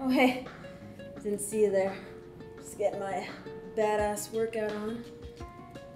Oh, hey. Didn't see you there. Just getting my badass workout on.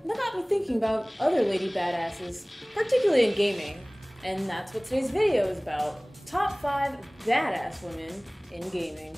That got me thinking about other lady badasses, particularly in gaming. And that's what today's video is about. Top 5 badass women in gaming.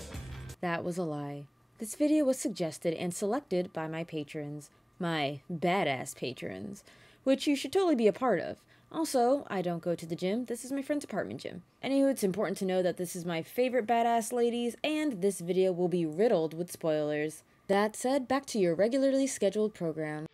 That was a lie. This video was suggested and selected by my patrons, my badass patrons, which you should totally be a part of. Also, I don't go to the gym. This is my friend's apartment gym. Anywho, it's important to know that this is my favorite badass ladies, and this video will be riddled with spoilers. That said, back to your regularly scheduled program.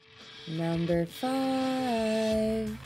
Number five.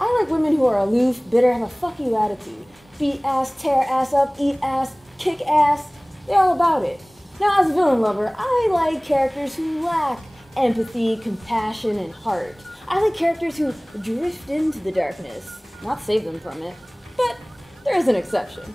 I like women who are aloof, bitter, have a fuck you attitude. Beat ass, tear ass up, eat ass, kick ass. They're all about it. Now, as a villain lover, I like characters who lack empathy, compassion, and heart. I like characters who drift into the darkness, not save them from it. But there is an exception.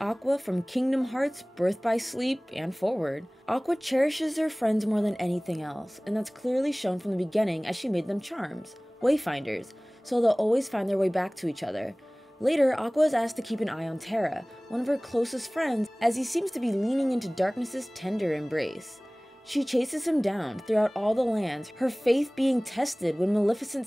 Aqua from Kingdom Hearts, Birth by Sleep, and forward. Aqua cherishes her friends more than anything else, and that's clearly shown from the beginning as she made them charms, wayfinders, so they'll always find their way back to each other. Later, Aqua is asked to keep an eye on Terra, one of her closest friends, as he seems to be leaning into Darkness's tender embrace. She chases him down throughout all the lands, her faith being tested when Maleficent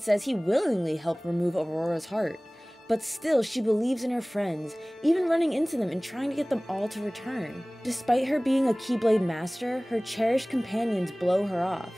says he willingly helped remove Aurora's heart. But still, she believes in her friends, even running into them and trying to get them all to return. Despite her being a Keyblade master, her cherished companions blow her off.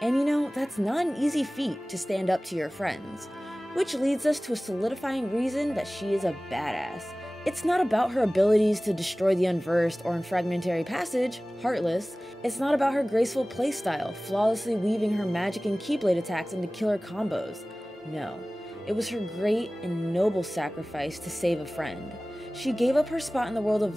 And you know, that's not an easy feat to stand up to your friends. Which leads us to a solidifying reason that she is a badass. It's not about her abilities to destroy the unversed or in Fragmentary Passage, Heartless. It's not about her graceful playstyle, flawlessly weaving her magic and Keyblade attacks into killer combos. No, it was her great and noble sacrifice to save a friend. She gave up her spot in the world of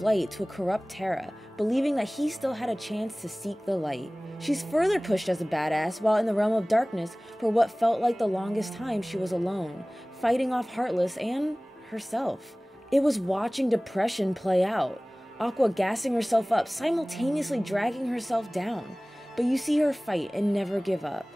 light to a corrupt Terra, believing that he still had a chance to seek the light. She's further pushed as a badass while in the realm of darkness for what felt like the longest time she was alone, fighting off Heartless and herself. It was watching depression play out, Aqua gassing herself up, simultaneously dragging herself down. But you see her fight and never give up.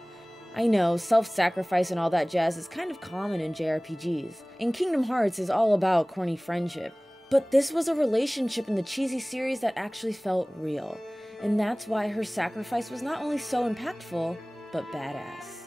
I know, self sacrifice and all that jazz is kind of common in JRPGs. and Kingdom Hearts is all about corny friendship. But this was a relationship in the cheesy series that actually felt real. And that's why her sacrifice was not only so impactful, but badass.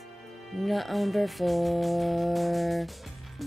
Number four.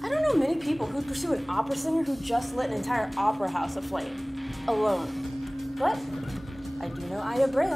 I don't know many people who'd pursue an opera singer who just lit an entire opera house aflame. Alone. But I do know Aya Brea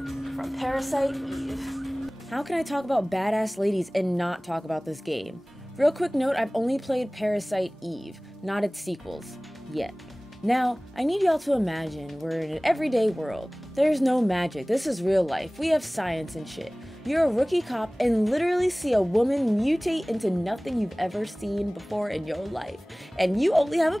from Parasite Eve. How can I talk about badass ladies and not talk about this game? Real quick note, I've only played Parasite Eve, not its sequels, yet. Now, I need y'all to imagine we're in an everyday world. There's no magic, this is real life, we have science and shit. You're a rookie cop and literally see a woman mutate into nothing you've ever seen before in your life, and you only have a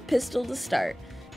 pistol to start.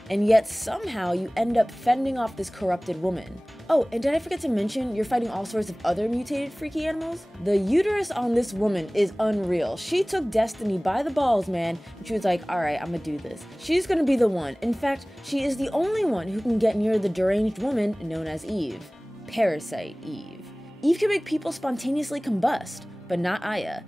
And yet somehow you end up fending off this corrupted woman. Oh, and did I forget to mention you're fighting all sorts of other mutated freaky animals? The uterus on this woman is unreal. She took Destiny by the balls, man, and she was like, alright, I'm gonna do this. She's gonna be the one. In fact, she is the only one who can get near the deranged woman known as Eve. Parasite Eve. Eve can make people spontaneously combust, but not Aya,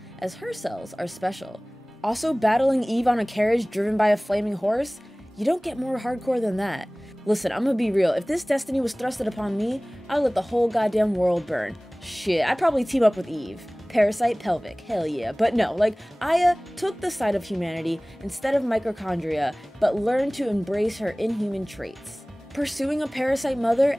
as her cells are special. Also, battling Eve on a carriage driven by a flaming horse? You don't get more hardcore than that. Listen, I'm gonna be real. If this destiny was thrusted upon me, I'd let the whole goddamn world burn. Shit, I'd probably team up with Eve. Parasite pelvic, hell yeah. But no, like, Aya took the side of humanity instead of mitochondria, but learned to embrace her inhuman traits. Pursuing a parasite mother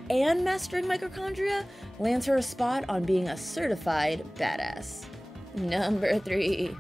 and mastering mitochondria lands her a spot on being a certified badass. Number three.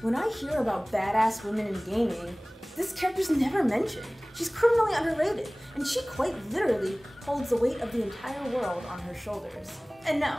When I hear about badass women in gaming, this character's never mentioned. She's criminally underrated, and she quite literally holds the weight of the entire world on her shoulders. And no,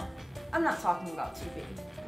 I'm not talking about 2B.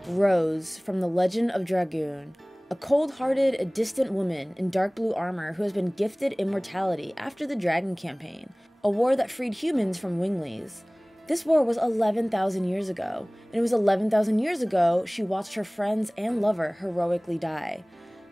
Rose from The Legend of Dragoon. A cold hearted, a distant woman in dark blue armor who has been gifted immortality after the Dragon Campaign, a war that freed humans from Winglies. This war was 11,000 years ago, and it was 11,000 years ago she watched her friends and lover heroically die.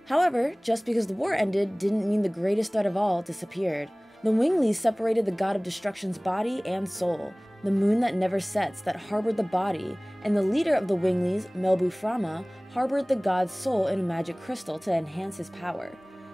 However, just because the war ended didn't mean the greatest threat of all disappeared. The Winglies separated the god of destruction's body and soul, the moon that never sets that harbored the body, and the leader of the Winglies, Melbu Frama, harbored the god's soul in a magic crystal to enhance his power.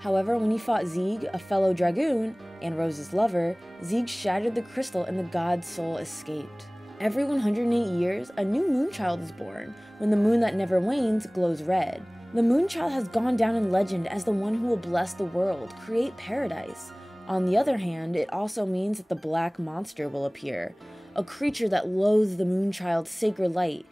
However, when he fought Zieg, a fellow dragoon, and Rose's lover, Zieg shattered the crystal and the god's soul escaped. Every 108 years, a new moonchild is born, when the moon that never wanes glows red. The moonchild has gone down in legend as the one who will bless the world, create paradise. On the other hand, it also means that the black monster will appear, a creature that loathes the moonchild's sacred light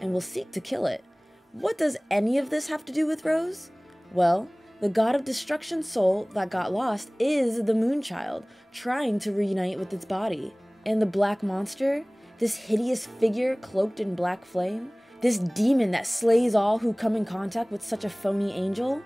and will seek to kill it. What does any of this have to do with Rose? Well, the god of destruction soul that got lost is the Moonchild, trying to reunite with its body. And the black monster, this hideous figure cloaked in black flame, this demon that slays all who come in contact with such a phony angel,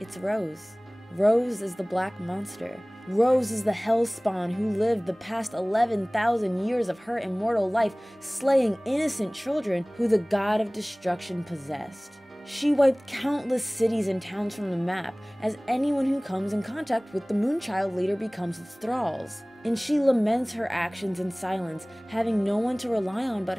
it's Rose. Rose is the black monster. Rose is the hellspawn who lived the past 11,000 years of her immortal life, slaying innocent children who the god of destruction possessed. She wiped countless cities and towns from the map, as anyone who comes in contact with the Moonchild later becomes its thralls. And she laments her actions in silence, having no one to rely on but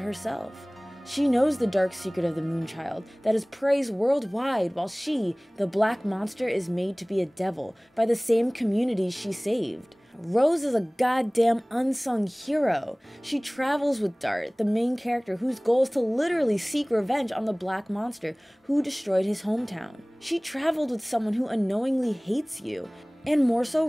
herself. She knows the dark secret of the Moonchild that is praised worldwide, while she, the black monster, is made to be a devil by the same community she saved. Rose is a goddamn unsung hero. She travels with Dart, the main character whose goal is to literally seek revenge on the black monster who destroyed his hometown. She traveled with someone who unknowingly hates you. And more so,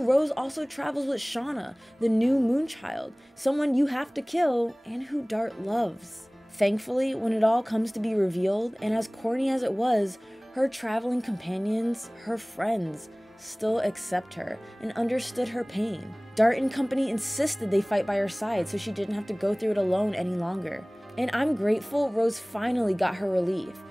Rose also travels with Shana, the new Moonchild, someone you have to kill and who Dart loves. Thankfully, when it all comes to be revealed, and as corny as it was, her traveling companions, her friends, still accept her and understood her pain. Dart and company insisted they fight by her side so she didn't have to go through it alone any longer. And I'm grateful Rose finally got her relief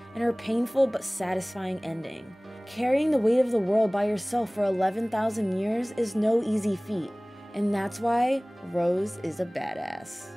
and her painful but satisfying ending. Carrying the weight of the world by yourself for 11,000 years is no easy feat, and that's why Rose is a badass.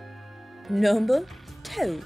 Number 2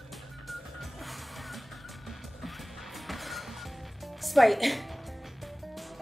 Spite.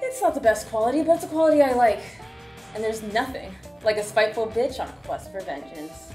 It's not the best quality, but it's a quality I like. And there's nothing like a spiteful bitch on a quest for vengeance.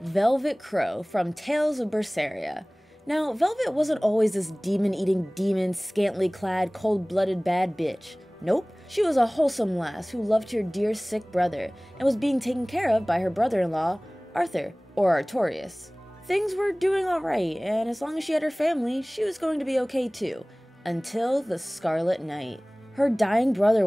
Velvet Crowe from Tales of Berseria. Now, Velvet wasn't always this demon eating demon, scantily clad, cold blooded bad bitch. Nope, she was a wholesome lass who loved her dear sick brother and was being taken care of by her brother in law, Arthur, or Artorius. Things were doing alright, and as long as she had her family, she was going to be okay too. Until the Scarlet Night. Her dying brother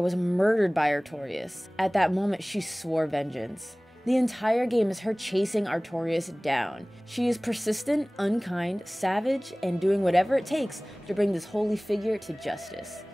was murdered by Artorius. At that moment, she swore vengeance. The entire game is her chasing Artorius down. She is persistent, unkind, savage, and doing whatever it takes to bring this holy figure to justice.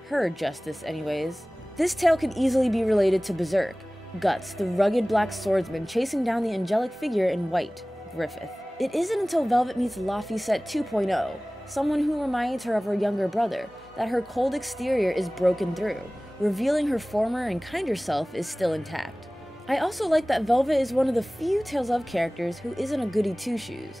Her justice, anyways. This tale could easily be related to Berserk, Guts, the rugged black swordsman chasing down the angelic figure in white, Griffith. It isn't until Velvet meets Laphicet 2.0 someone who reminds her of her younger brother, that her cold exterior is broken through, revealing her former and kinder self is still intact. I also like that Velvet is one of the few Tales of characters who isn't a goody two shoes.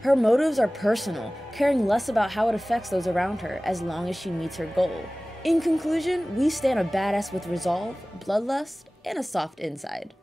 Her motives are personal, caring less about how it affects those around her as long as she meets her goal. In conclusion, we stand a badass with resolve, bloodlust, and a soft inside.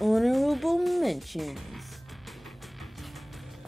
Honorable mentions.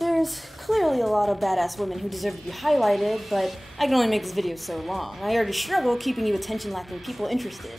There's clearly a lot of badass women who deserve to be highlighted, but I can only make this video so long. I already struggle keeping you attention-lacking people interested.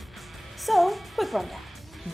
So, quick rundown.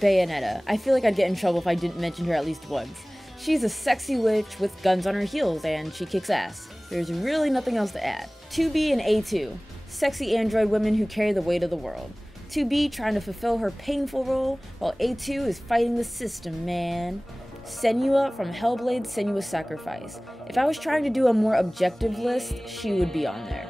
Bayonetta. I feel like I'd get in trouble if I didn't mention her at least once. She's a sexy witch with guns on her heels, and she kicks ass. There's really nothing else to add. 2B and A2. Sexy android women who carry the weight of the world. 2B trying to fulfill her painful role, while A2 is fighting the system, man. Senua from Hellblade Senua's Sacrifice. If I was trying to do a more objective list, she would be on there.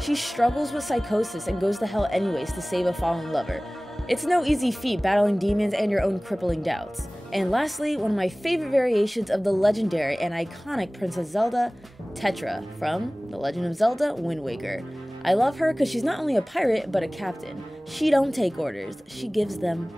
She struggles with psychosis and goes to hell anyways to save a fallen lover. It's no easy feat battling demons and your own crippling doubts. And lastly, one of my favorite variations of the legendary and iconic Princess Zelda, Tetra from The Legend of Zelda Wind Waker. I love her because she's not only a pirate, but a captain. She don't take orders, she gives them.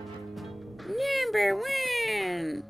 Number one!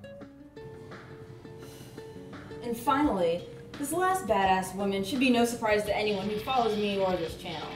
And finally, this last badass woman should be no surprise to anyone who follows me or this channel.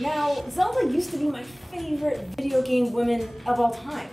Now, Zelda used to be my favorite video game woman of all time,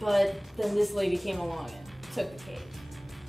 but then this lady came along and took the cake.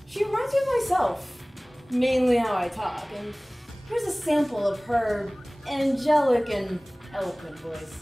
She reminds me of myself, mainly how I talk, and here's a sample of her angelic and eloquent voice.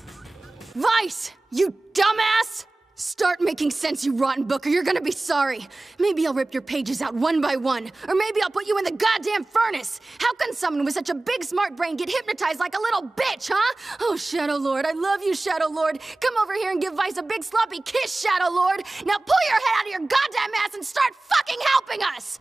Weiss, you dumbass! Start making sense, you rotten book, or you're gonna be sorry. Maybe I'll rip your pages out one by one, or maybe I'll put you in the goddamn furnace. How can someone with such a big smart brain get hypnotized like a little bitch, huh? Oh, Shadow Lord, I love you, Shadow Lord. Come over here and give Weiss a big sloppy kiss, Shadow Lord. Now pull your head out of your goddamn ass and start fucking helping us!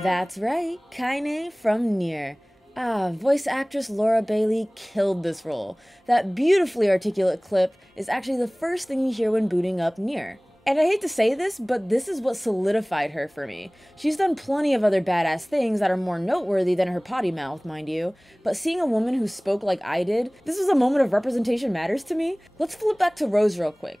That's right, Kaine from Nier. Ah, voice actress Laura Bailey killed this role. That beautifully articulate clip is actually the first thing you hear when booting up Nier. And I hate to say this, but this is what solidified her for me. She's done plenty of other badass things that are more noteworthy than her potty mouth, mind you. But seeing a woman who spoke like I did, this was a moment of representation matters to me. Let's flip back to Rose real quick.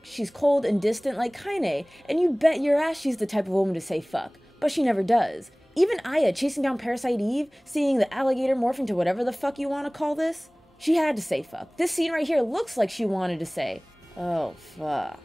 She's cold and distant like Kaine, and you bet your ass she's the type of woman to say fuck. But she never does. Even Aya chasing down Parasite Eve, seeing the alligator morph into whatever the fuck you want to call this, she had to say fuck. This scene right here looks like she wanted to say, oh fuck.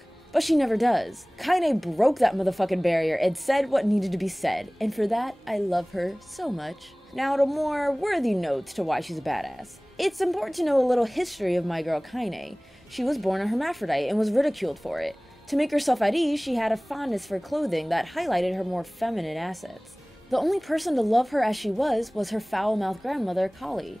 But she never does. Kaine broke that motherfucking barrier and said what needed to be said, and for that, I love her so much. Now to more worthy notes to why she's a badass. It's important to know a little history of my girl Kaine. She was born a hermaphrodite and was ridiculed for it. To make herself at ease, she had a fondness for clothing that highlighted her more feminine assets. The only person to love her as she was was her foul-mouthed grandmother, Kali.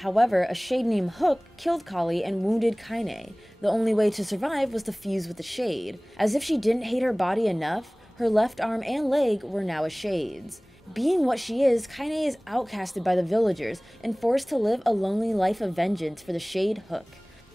However, a shade named Hook killed Kali and wounded Kaine. The only way to survive was to fuse with the shade. As if she didn't hate her body enough, her left arm and leg were now a shade's. Being what she is, Kaine is outcasted by the villagers and forced to live a lonely life of vengeance for the Shade Hook.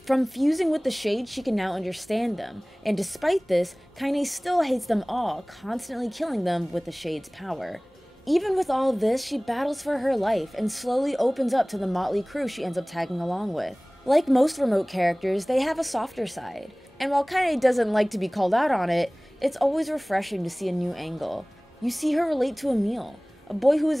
From fusing with the Shade, she can now understand them, and despite this, Kaine still hates them all, constantly killing them with the Shade's power. Even with all this, she battles for her life and slowly opens up to the motley crew she ends up tagging along with. Like most remote characters, they have a softer side. And while Kaine doesn't like to be called out on it, it's always refreshing to see a new angle. You see her relate to Emil, a boy who is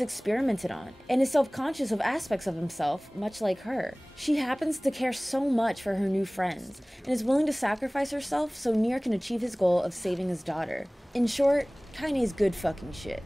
experimented on, and is self-conscious of aspects of himself, much like her. She happens to care so much for her new friends, and is willing to sacrifice herself so Nier can achieve his goal of saving his daughter. In short, Kaine's good fucking shit.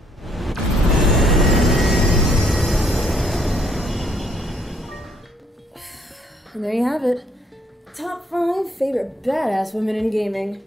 And there you have it. Top 5 favorite badass women in gaming.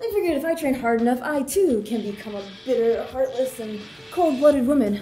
I figured if I train hard enough, I too can become a bitter, heartless, and cold blooded woman.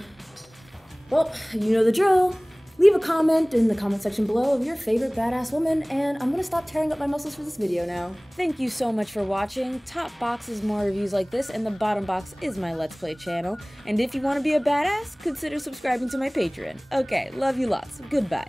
Well, you know the drill. Leave a comment in the comment section below of your favorite badass woman, and I'm gonna stop tearing up my muscles for this video now. Thank you so much for watching. Top box is more reviews like this, and the bottom box is my Let's Play channel. And if you want to be a badass, consider subscribing to my Patreon. Okay, love you lots. Goodbye.